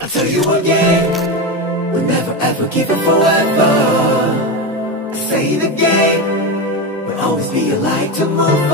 I'll tell you again, we'll never ever give up forever. I say it again, we'll always be a light to move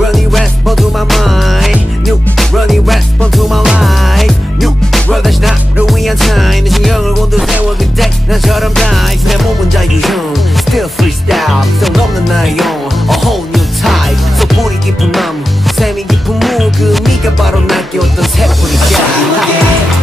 Neuron response to my mind. New running response to my life. New world 다시 나를 위한 time. 내 신경을 곤두세워 그때 나처럼 dice 내 몸은 자유형 Still freestyle. 성없는 나용 A whole new type. So 뿌리 깊은 마음 샘이 깊은 묵음 네가 바로 날 깨웠던 새뿌리야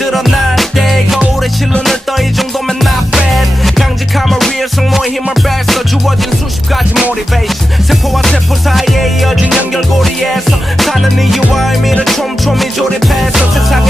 드러날 때 거울에 실눈을 떠 이 정도면 not bad. 강직함을 위해 성모의 힘을 뺐어 주어진 수십 가지 motivation. 세포와 세포 사이에 이어진 연결고리에서 사는 이유와 의미를 촘촘히 조립해서 세상에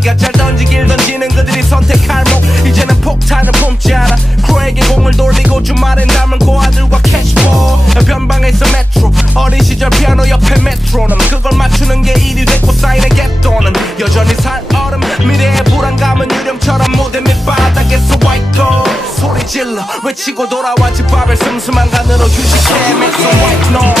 질러 외치고 돌아와 집밥을 슴슴한 간으로 휴식해. Make some white noise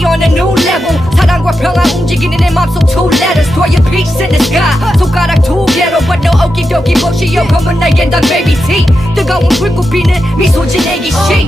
me ready on a new level 사랑과 평화 움직이는 내 맘속 two letters Throw your peace in the sky 손가락 두 개로 but no okidoki bullshit 요 검은 날겐 단 baby T 뜨거운 불꽃 피는 미소 지내기 시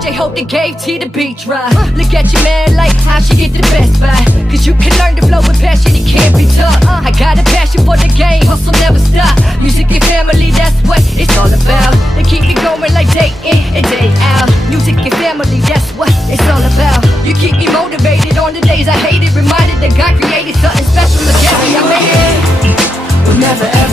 J-Hope they gave T the beach ride Look at your man like how she get the best buy Cause you can learn to flow with passion, it can't be tough I got a passion for the game, hustle never stop Music and family, that's what it's all about They keep me going like day in and day out Music and family, that's what it's all about You keep me motivated on the days I hate it Reminded that God created something special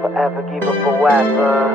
never ever give up forever.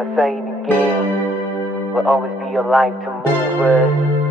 I say it again. We'll always be a light to move us.